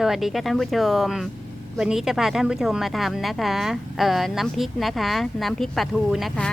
สวัสดีค่ะท่านผู้ชม วันนี้จะพาท่านผู้ชมมาทำนะคะเอ่อน้ำพริกนะคะ น้ำพริกปลาทูนะคะ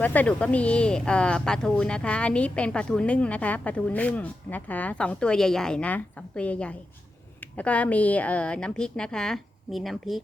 วัสดุก็มีเอ่อปลาทูนะคะ อันนี้เป็นปลาทูนึ่งนะคะปลาทูนึ่งนะคะสองตัวใหญ่ ๆ นะสองตัวใหญ่ๆแล้วก็มีเอ่อน้ำพริกนะคะ มีน้ำพริก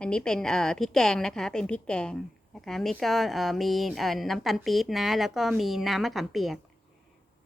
อันนี้เป็นเอ่อพริกแกงนะคะ เป็นพริกแกงนะคะมีก็เอ่อมีเอ่อน้ำตาลปี๊บนะ แล้วก็มีน้ำมะขามเปียก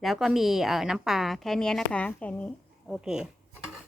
แล้วก็มีเอ่อน้ำปลาแค่นี้นะคะ แค่นี้ โอเค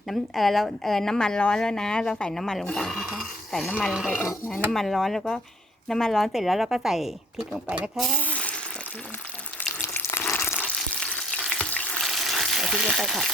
น้ำเออเราเออน้ำมันร้อนแล้วนะ เราใส่น้ำมันลงไปนะคะใส่น้ำมันลงไปก่อนนะน้ำมันร้อนแล้วก็น้ำมันร้อนเสร็จแล้วเราก็ใส่พริกลงไปนะคะใส่พริกลงไปใส่พริกลงไปค่ะ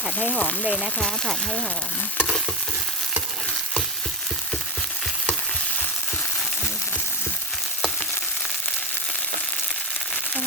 ผัดให้หอมเลยนะคะ ผัดให้หอม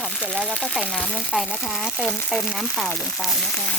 หอมเสร็จแล้วเราก็ใส่น้ำลงไปนะคะ เติมเติมน้ำเปล่าลงไปนะคะ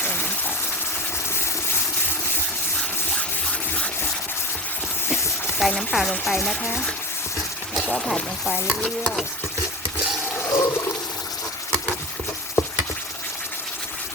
เติมน้ำเปล่าใส่น้ำเปล่าลงไปนะคะ แล้วก็ผัดลงไปเรื่อยๆ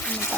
มันไป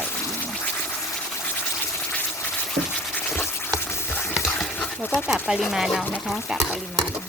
แล้วก็กะปริมาณเอานะคะกะปริมาณเอา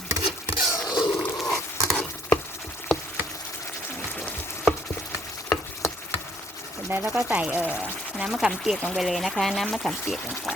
เสร็จ แล้วเราก็ใส่เอ่อน้ำมะขามเปียกลงไปเลยนะคะ น้ำมะขามเปียกลงไป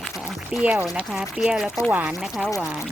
นะคะเปรี้ยวนะคะ เปรี้ยวแล้วก็หวานนะคะหวาน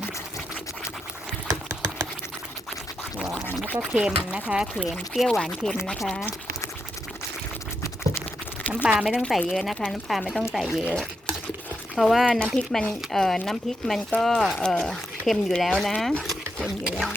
หวานแล้วก็เค็มนะคะเค็มเปรี้ยวหวานเค็มนะคะ น้ำปลาไม่ต้องใส่เยอะนะคะ น้ำปลาไม่ต้องใส่เยอะ เพราะว่าน้ำพริกมันเอ่อน้ำพริกมันก็เอ่อเค็มอยู่แล้วนะเค็มอยู่แล้ว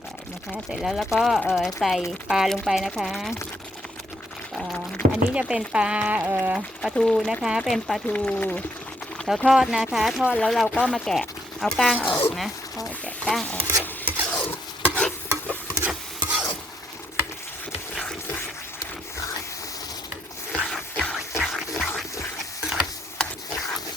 ใส่ นะเสร็จแล้วแล้วก็เออใส่ปลาลงไปนะคะอันนี้จะเป็นปลาเออปลาทูนะคะ เป็นปลาทูเราทอดนะคะ ทอดแล้วเราก็มาแกะเอาก้างออกนะทอดแกะก้างออก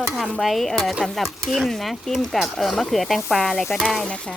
เราทำไว้สำหรับจิ้มนะ จิ้มกับมะเขือแตงกวาอะไรก็ได้นะคะ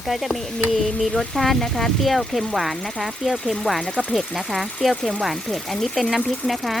มันก็จะมีมีมีรสชาตินะคะ เปรี้ยวเค็มหวานนะคะ เปรี้ยวเค็มหวานแล้วก็เผ็ดนะคะ เปรี้ยวเค็มหวานเผ็ด อันนี้เป็นน้ำพริกนะคะ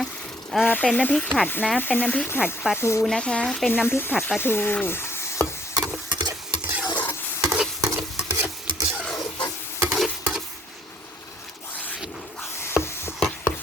เออเป็นน้ำพริกผัดนะ เป็นน้ำพริกผัดปลาทูนะคะ เป็นน้ำพริกผัดปลาทู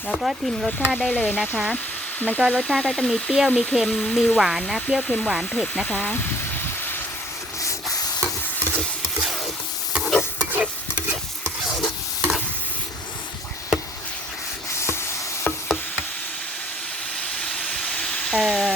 แล้วก็ชิมรสชาติได้เลยนะคะ มันก็รสชาติก็จะมีเปรี้ยวมีเค็มมีหวานนะ เปรี้ยวเค็มหวานเผ็ดนะคะ เอ่อ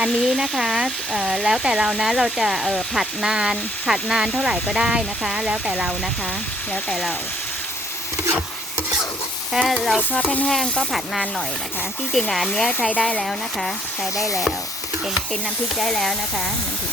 อันนี้นะคะเอ่อแล้วแต่เรานะเราจะเอ่อผัดนานผัดนานเท่าไหร่ก็ได้นะคะ แล้วแต่เรานะคะ แล้วแต่เรา ถ้าเราชอบแห้งๆก็ผัดนานหน่อยนะคะที่จริงอันนี้ใช้ได้แล้วนะคะ ใช้ได้แล้ว เป็นเป็นน้ำพริกได้แล้วนะคะน้ำพริก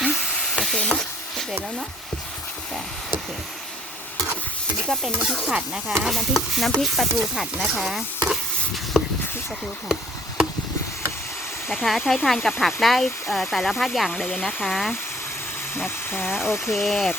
อืมโอเคเนอะเสร็จแล้วเนาะจ้ะโอเคอันนี้ก็เป็นน้ำพริกผัดนะคะ น้ำพริกน้ำพริกปลาทูผัดนะคะพริกปลาทูผัดนะคะ ใช้ทานกับผักได้เอ่อสารพัดอย่างเลยนะคะนะคะโอเค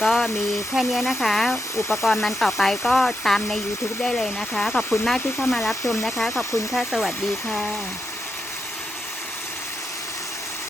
ก็มีแค่นี้นะคะ อุปกรณ์มันต่อไปก็ตามใน YouTube ได้เลยนะคะ ขอบคุณมากที่เข้ามารับชมนะคะ ขอบคุณค่ะ สวัสดีค่ะ